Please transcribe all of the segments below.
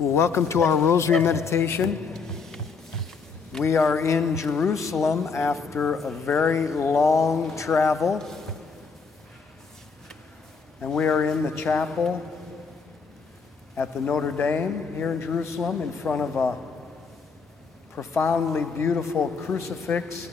Welcome to our Rosary Meditation. We are in Jerusalem after a very long travel, and we are in the chapel at the Notre Dame here in Jerusalem in front of a profoundly beautiful crucifix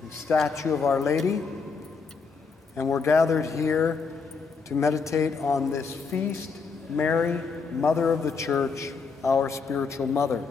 and statue of Our Lady. And we're gathered here to meditate on this feast, Mary Mother of the Church, our spiritual mother.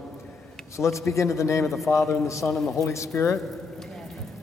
So let's begin to the name of the Father, and the Son, and the Holy Spirit.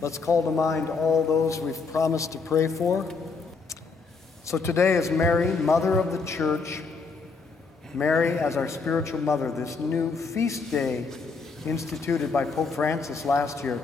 Let's call to mind all those we've promised to pray for. So today is Mary, Mother of the Church, Mary as our spiritual mother, this new feast day instituted by Pope Francis last year.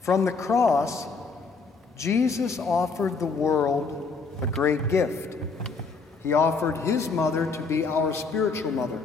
From the cross, Jesus offered the world a great gift he offered his mother to be our spiritual mother.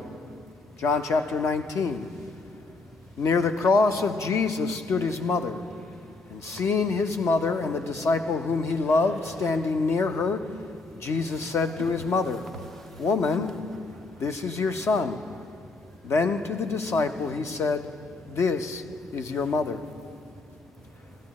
John chapter 19. Near the cross of Jesus stood his mother. And seeing his mother and the disciple whom he loved standing near her, Jesus said to his mother, Woman, this is your son. Then to the disciple he said, This is your mother.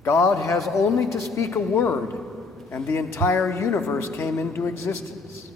God has only to speak a word, and the entire universe came into existence.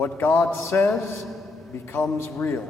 What God says becomes real.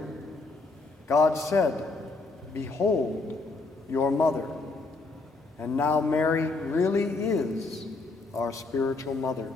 God said, Behold your mother. And now Mary really is our spiritual mother.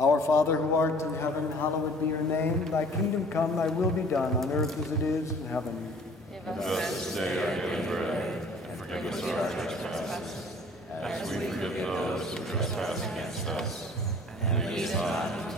Our Father who art in heaven, hallowed be your name. Thy kingdom come, thy will be done, on earth as it is in heaven. Give us this day our daily bread, and forgive us our trespasses, as we forgive those who trespass against us. And lead us not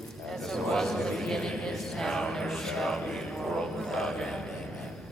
As it was in the beginning, is now, and ever shall be, world without end.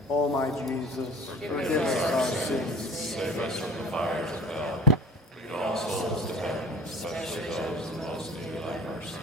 O oh my Jesus, forgive us our sins. Save us from the fires of hell. Lead all souls to heaven, especially those in most need of thy mercy.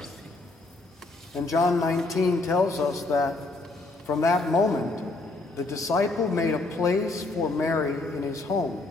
And John 19 tells us that from that moment, the disciple made a place for Mary in his home.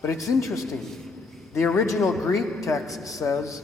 But it's interesting. The original Greek text says,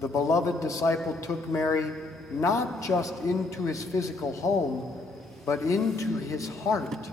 the beloved disciple took Mary not just into his physical home, but into his heart,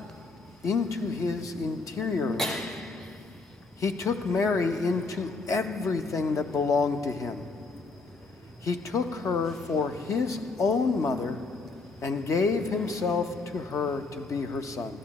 into his interior. He took Mary into everything that belonged to him. He took her for his own mother and gave himself to her to be her son.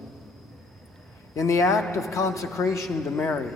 In the act of consecration to Mary,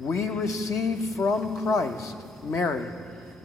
we receive from Christ Mary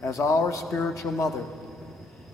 as our spiritual mother,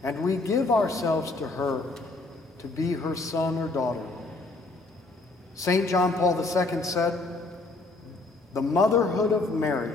and we give ourselves to her to be her son or daughter. St. John Paul II said, The motherhood of Mary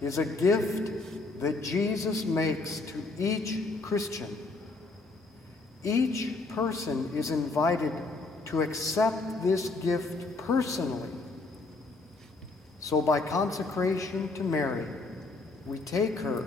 is a gift that Jesus makes to each Christian. Each person is invited to accept this gift personally. So, by consecration to Mary, we take her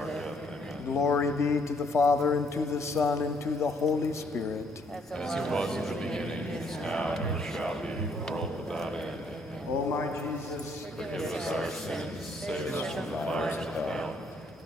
Glory be to the Father, and to the Son, and to the Holy Spirit. As it was in the beginning, is now, and ever shall be, world without end. Amen. O my Jesus, Forgive us our sins, save us from the fires of hell.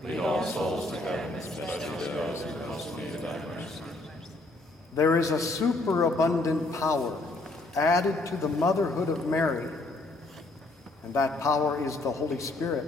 Lead all souls to heaven, especially those who most need thy mercy. there is a superabundant power added to the motherhood of Mary, and that power is the Holy Spirit.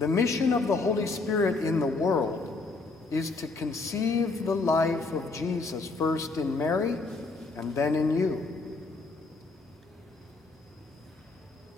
The mission of the Holy Spirit in the world is to conceive the life of Jesus first in Mary and then in you.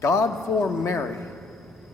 God formed Mary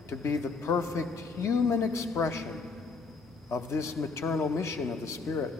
to be the perfect human expression of this maternal mission of the Spirit.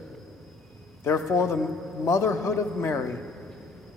Therefore, the motherhood of Mary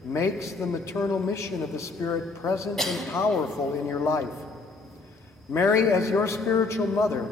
makes the maternal mission of the Spirit present and powerful in your life. Mary, as your spiritual mother,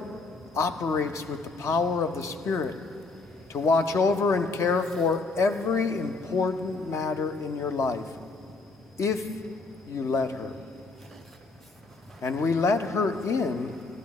operates with the power of the Spirit to watch over and care for every important matter in your life, if you let her. And we let her in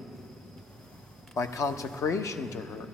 by consecration to her,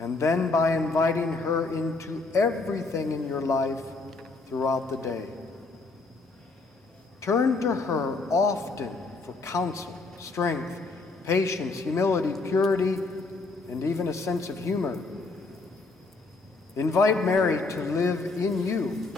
and then by inviting her into everything in your life throughout the day. Turn to her often for counsel, strength, patience, humility, purity, and even a sense of humor. Invite Mary to live in you.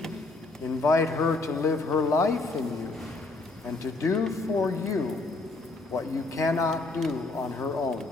Invite her to live her life in you and to do for you what you cannot do on her own.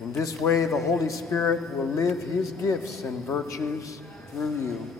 In this way, the Holy Spirit will live his gifts and virtues through you.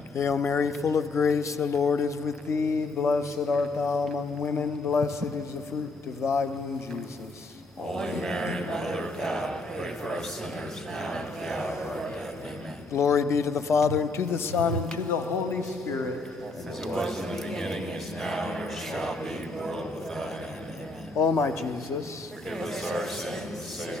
Hail Mary, full of grace, the Lord is with thee. Blessed art thou among women, blessed is the fruit of thy womb, Jesus. Holy Mary, Mother of God, pray for us sinners now and at the hour of our death. Amen. Glory be to the Father, and to the Son, and to the Holy Spirit. As it was in the beginning, is now, and shall be, world without end. Amen. O my Jesus, Forgive us our sins, save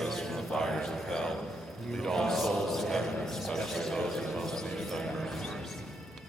us from the fires of hell. Lead all souls to heaven, especially those in most need of thy mercy.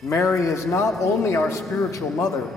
Mary is not only our spiritual mother,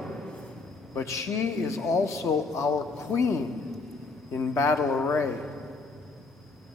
but she is also our queen in battle array.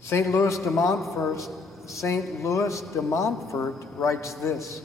St. Louis de Montfort, St. Louis de Montfort writes this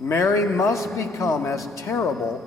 Mary must become as terrible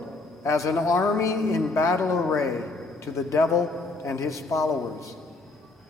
as an army in battle array to the devil and his followers,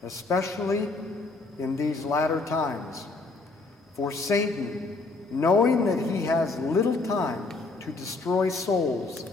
especially in these latter times. For Satan, knowing that he has little time to destroy souls,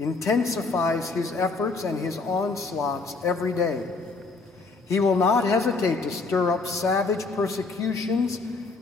intensifies his efforts and his onslaughts every day. He will not hesitate to stir up savage persecutions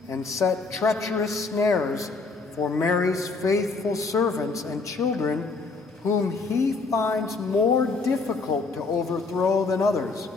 and set treacherous snares for Mary's faithful servants and children, whom he finds more difficult to overthrow than others.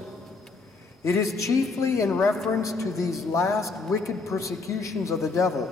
It is chiefly in reference to these last wicked persecutions of the devil,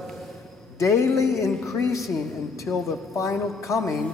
daily increasing until the final coming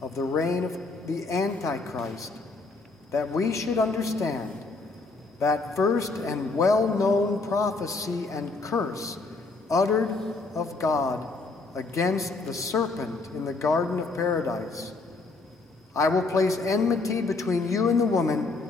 of the reign of the Antichrist, that we should understand that first and well known prophecy and curse uttered of God against the serpent in the Garden of Paradise. I will place enmity between you and the woman,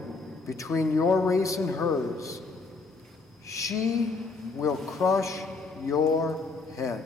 between your race and hers. She will crush your head.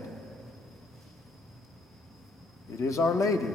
It is Our Lady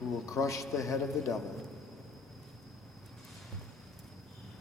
who will crush the head of the devil.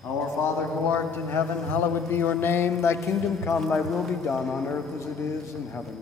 Our Father who art in heaven, hallowed be your name. Thy kingdom come, thy will be done on earth as it is in heaven.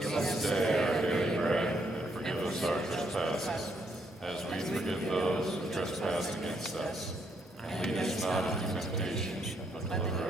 Give us this day our daily bread, and forgive us our trespasses, as we forgive those who trespass against us. And lead us not into temptation, but deliver us.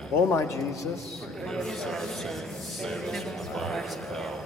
O my Jesus, save us from the fires of hell.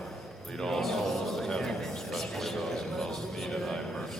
Lead all souls to heaven, those in most need of mercy.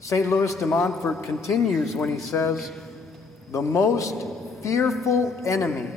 St. Louis de Montfort continues when he says, The most fearful enemy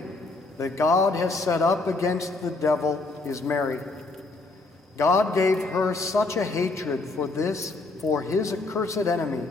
that God has set up against the devil is Mary. God gave her such a hatred for this, for his accursed enemy,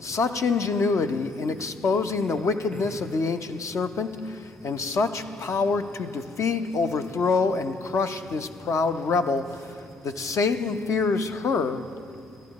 such ingenuity in exposing the wickedness of the ancient serpent, and such power to defeat, overthrow, and crush this proud rebel that Satan fears her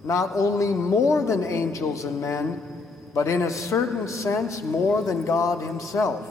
not only more than angels and men, but in a certain sense more than God Himself.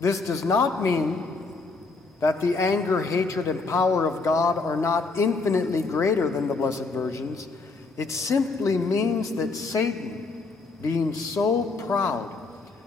This does not mean that the anger, hatred, and power of God are not infinitely greater than the Blessed Virgin's. It simply means that Satan, being so proud,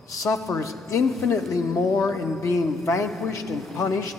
suffers infinitely more in being vanquished and punished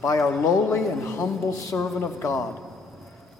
by a lowly and humble servant of God.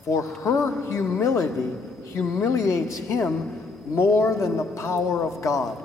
For her humility humiliates him more than the power of God.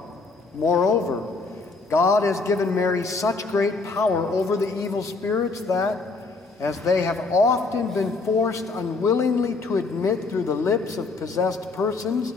Moreover, God has given Mary such great power over the evil spirits that, as they have often been forced unwillingly to admit through the lips of possessed persons,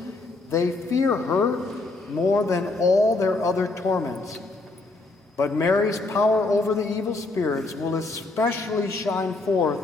they fear her more than all their other torments. But Mary's power over the evil spirits will especially shine forth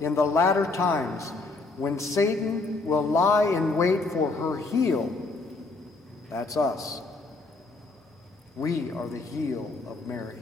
in the latter times when Satan will lie in wait for her heel. That's us. We are the heel of Mary.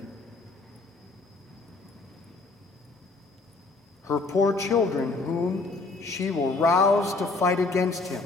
Her poor children, whom she will rouse to fight against him.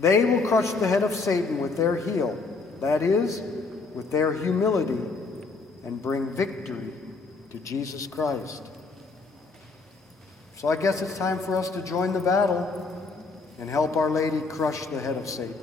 They will crush the head of Satan with their heel, that is, with their humility, and bring victory to Jesus Christ. So I guess it's time for us to join the battle and help Our Lady crush the head of Satan.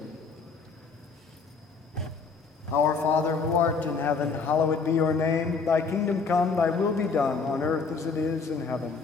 Our Father who art in heaven, hallowed be your name. Thy kingdom come, thy will be done, on earth as it is in heaven.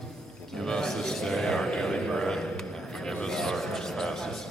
Give us this day our daily bread, and forgive us our trespasses,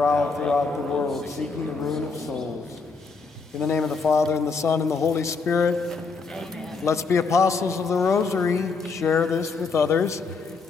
prowl throughout the world seeking the ruin of souls. In the name of the Father, and the Son, and the Holy Spirit, let's be apostles of the Rosary. Share this with others.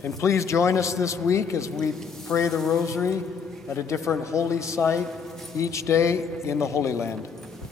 And please join us this week as we pray the Rosary at a different holy site each day in the Holy Land.